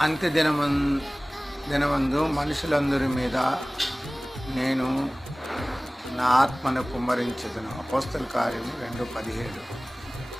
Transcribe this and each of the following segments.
అంత్య దినమం దినమందు మనుషులందరి మీద నేను నా ఆత్మను కుమ్మరించదును. అపోస్తల కార్యము రెండు పదిహేడు.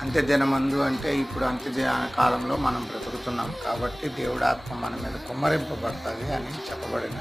అంత్య దినమందు అంటే ఇప్పుడు అంత్యదిన కాలంలో మనం బ్రతుకుతున్నాం కాబట్టి దేవుడు ఆత్మ మన మీద కుమ్మరింపబడుతుంది అని చెప్పబడిన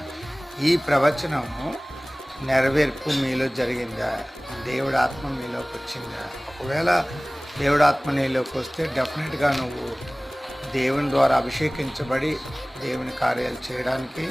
ఈ ప్రవచనము నెరవేర్పు మీలో జరిగిందా? దేవుడాత్మ మీలోకి వచ్చిందా? ఒకవేళ దేవుడాత్మ నీలోకి వస్తే డెఫినెట్గా నువ్వు దేవుని ద్వారా అభిషేకించబడి దేవుని కార్యాలు చేయడానికి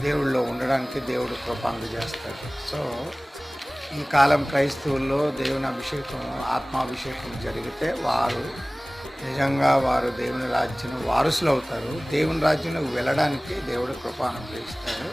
దేవుళ్ళలో ఉండడానికి దేవుడు కృప అందజేస్తాడు సో ఈ కాలం క్రైస్తవుల్లో దేవుని అభిషేకం ఆత్మాభిషేకం జరిగితే వారు నిజంగా వారు దేవుని రాజ్యం వారసులు అవుతారు. దేవుని రాజ్యంలోకి వెళ్ళడానికి దేవుడు కృప అనుగ్రహిస్తాడు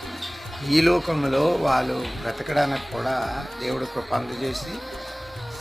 ఈ లోకంలో వాళ్ళు బ్రతకడానికి కూడా దేవుడు కృప అందజేసి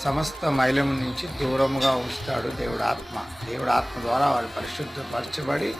సమస్త మైలం నుంచి దూరముగా ఉంచుతాడు దేవుడు ఆత్మ. దేవుడు ఆత్మ ద్వారా వారు పరిశుద్ధపరచబడి